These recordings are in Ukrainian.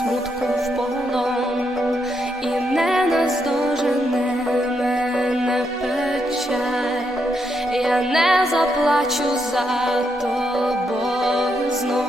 смутку в полон і не наздожене мене печаль, я не заплачу за тобою знов.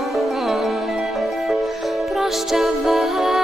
Прощавай,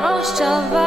прощавай.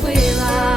回来。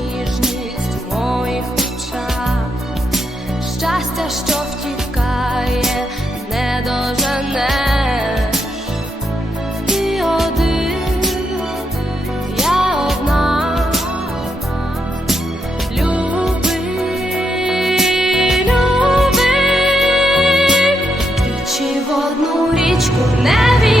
Marry